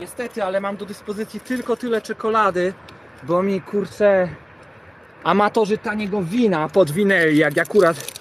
Niestety, ale mam do dyspozycji tylko tyle czekolady, bo mi kurczę amatorzy taniego wina podwinęli, jak akurat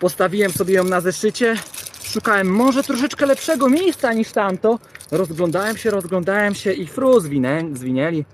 postawiłem sobie ją na zeszycie. Szukałem może troszeczkę lepszego miejsca niż tamto. Rozglądałem się, rozglądałem się i fru zwinę, zwinęli.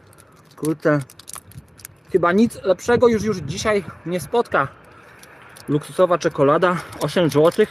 Kurczę. Chyba nic lepszego już już dzisiaj nie spotka. Luksusowa czekolada, 8 zł.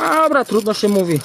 Dobra, trudno się mówi.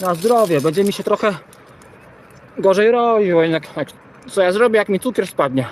Na zdrowie, będzie mi się trochę gorzej robić, bo jednak jak, co ja zrobię, jak mi cukier spadnie.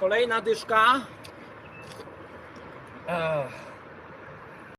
Kolejna dyszka. Ech.